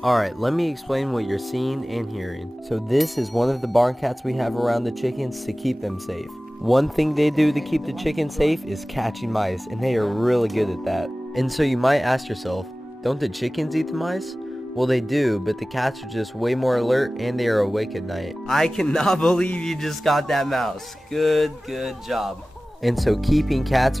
Alright, let me explain what you're seeing and hearing. So this is one of the barn cats we have around the chickens to keep them safe. One thing they do to keep the chickens safe is catching mice, and they are really good at that. And so you might ask yourself, don't the chickens eat the mice? Well, they do, but the cats are just way more alert and they are awake at night. I cannot believe you just got that mouse. Good, good job. And so keeping cats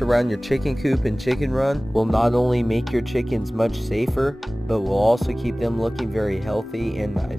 around your chicken coop and chicken run will not only make your chickens much safer, but will also keep them looking very healthy and nice.